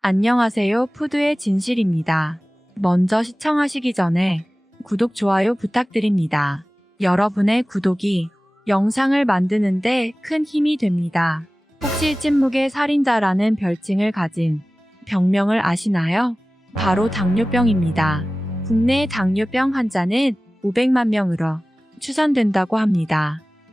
안녕하세요. 푸드의 진실입니다. 먼저 시청하시기 전에 구독, 좋아요 부탁드립니다. 여러분의 구독이 영상을 만드는데 큰 힘이 됩니다. 혹시 찐묵의 살인자라는 별칭을 가진 병명을 아시나요? 바로 당뇨병입니다. 국내 당뇨병 환자는 500만 명으로 추산된다고 합니다.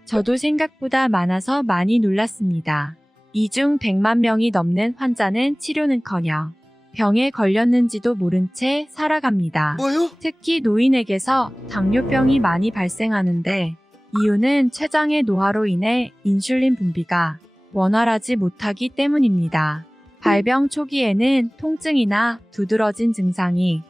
저도 생각보다 많아서 많이 놀랐습니다. 이 중 100만 명이 넘는 환자는 치료는커녕 병에 걸렸는지도 모른 채 살아갑니다. 뭐요? 특히 노인에게서 당뇨병이 많이 발생하는데 이유는 췌장의 노화로 인해 인슐린 분비가 원활하지 못하기 때문입니다. 발병 초기에는 통증이나 두드러진 증상이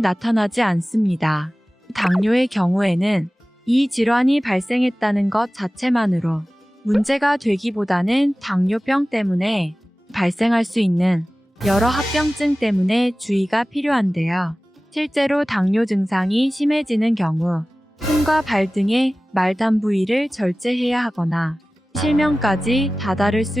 나타나지 않습니다. 당뇨의 경우에는 이 질환이 발생했다는 것 자체만으로 문제가 되기보다는 당뇨병 때문에 발생할 수 있는 여러 합병증 때문에 주의가 필요한데요. 실제로 당뇨 증상이 심해지는 경우 손과 발 등의 말단 부위를 절제해야 하거나 실명까지 다다를 수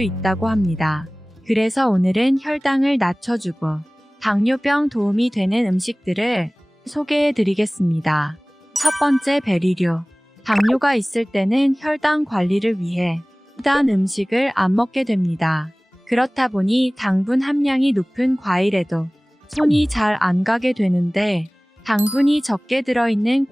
있다고 합니다. 그래서 오늘은 혈당을 낮춰주고 당뇨병 도움이 되는 음식들을 소개해 드리겠습니다. 첫 번째 베리류. 당뇨가 있을 때는 혈당 관리를 위해 단 음식을 안 먹게 됩니다. 그렇다 보니 당분 함량이 높은 과일에도 손이 잘 안 가게 되는데 당분이 적게 들어있는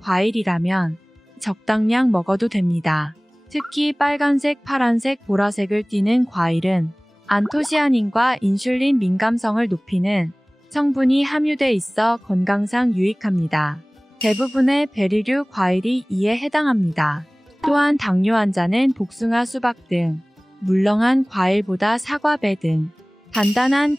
과일이라면 적당량 먹어도 됩니다. 특히 빨간색, 파란색, 보라색을 띠는 과일은 안토시아닌과 인슐린 민감성을 높이는 성분이 함유돼 있어 건강상 유익합니다. 대부분의 베리류 과일이 이에 해당합니다. 또한 당뇨 환자는 복숭아, 수박 등 물렁한 과일보다 사과, 배 등 단단한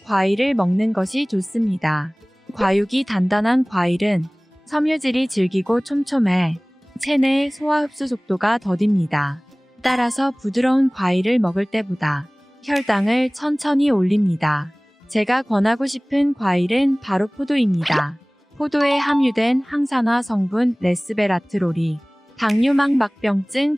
과일을 먹는 것이 좋습니다. 과육이 단단한 과일은 섬유질이 질기고 촘촘해 체내 소화 흡수 속도가 더딥니다. 따라서 부드러운 과일을 먹을 때보다 혈당을 천천히 올립니다. 제가 권하고 싶은 과일은 바로 포도입니다. 포도에 함유된 항산화 성분 레스베라트롤이 당뇨망막병증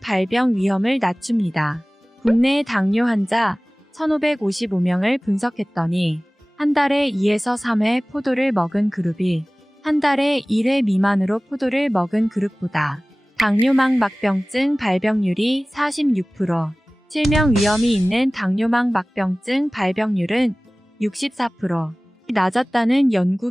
발병 위험을 낮춥니다. 국내 당뇨 환자 1,555명을 분석했더니 한 달에 2에서 3회 포도를 먹은 그룹이 한 달에 1회 미만으로 포도를 먹은 그룹보다 당뇨망막병증 발병률이 46%, 실명 위험이 있는 당뇨망막병증 발병률은 64% 낮았다는 연구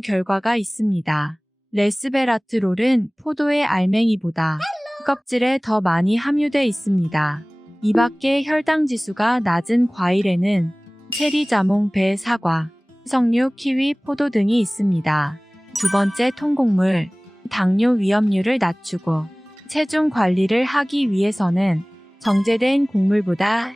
결과가 있습니다. 레스베라트롤은 포도의 알맹이보다 껍질에 더 많이 함유돼 있습니다. 이 밖에 혈당 지수가 낮은 과일에는 체리, 자몽, 배, 사과, 석류, 키위, 포도 등이 있습니다. 두 번째 통곡물, 당뇨 위험률을 낮추고 체중 관리를 하기 위해서는 정제된 곡물보다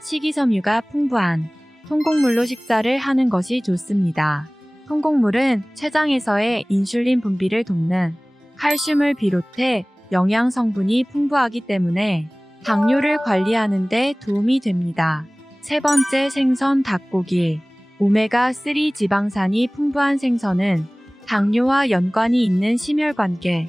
식이섬유가 풍부한 통곡물로 식사를 하는 것이 좋습니다. 통곡물은 췌장에서의 인슐린 분비를 돕는 칼슘을 비롯해 영양 성분이 풍부하기 때문에 당뇨를 관리하는 데 도움이 됩니다. 세 번째 생선 닭고기. 오메가3 지방산이 풍부한 생선은 당뇨와 연관이 있는 심혈관계,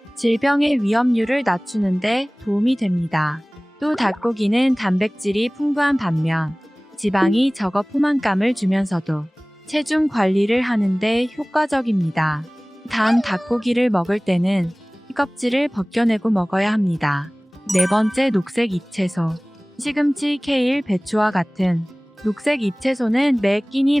질병의 위험률을 낮추는 데 도움이 됩니다. 또 닭고기는 단백질이 풍부한 반면 지방이 적어 포만감을 주면서도 체중 관리를 하는데 효과적입니다. 단 닭고기를 먹을 때는 껍질을 벗겨내고 먹어야 합니다. 네 번째 녹색 잎채소. 시금치, 케일, 배추와 같은 녹색 잎채소는 매 끼니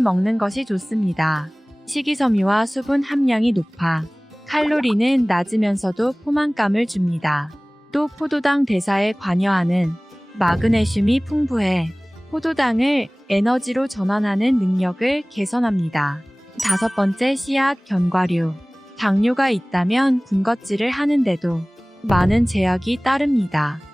먹는 것이 좋습니다. 식이섬유와 수분 함량이 높아 칼로리는 낮으면서도 포만감을 줍니다. 또 포도당 대사에 관여하는 마그네슘이 풍부해 포도당을 에너지로 전환하는 능력을 개선합니다. 다섯 번째 씨앗 견과류. 당뇨가 있다면 군것질을 하는데도 많은 제약이 따릅니다.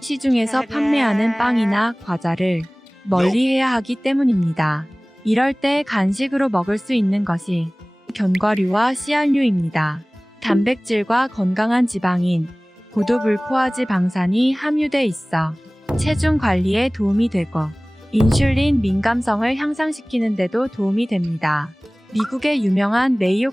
시중에서 판매하는 빵이나 과자를 멀리 해야 하기 때문입니다. 이럴 때 간식으로 먹을 수 있는 것이 견과류와 씨앗류입니다. 단백질과 건강한 지방인 고도불포화지 방산이 함유돼 있어 체중 관리에 도움이 되고 인슐린 민감성을 향상시키는 데도 도움이 됩니다. 미국의 유명한 메이오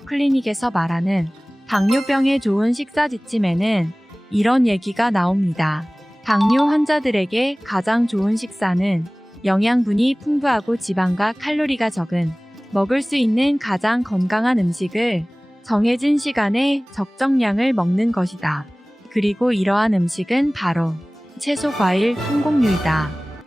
클리닉에서 말하는 당뇨병에 좋은 식사 지침에는 이런 얘기가 나옵니다. 당뇨 환자들에게 가장 좋은 식사는 영양분이 풍부하고 지방과 칼로리가 적은 먹을 수 있는 가장 건강한 음식을 정해진 시간에 적정량을 먹는 것이다. 그리고 이러한 음식은 바로 채소, 과일, 통곡류이다.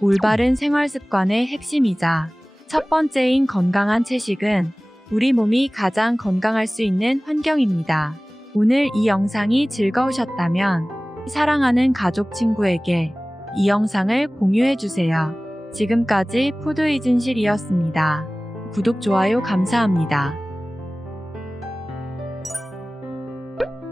올바른 생활 습관의 핵심이자 첫 번째인 건강한 채식은 우리 몸이 가장 건강할 수 있는 환경입니다. 오늘 이 영상이 즐거우셨다면 사랑하는 가족 친구에게 이 영상을 공유해주세요. 지금까지 푸드이진실이었습니다. 구독, 좋아요 감사합니다.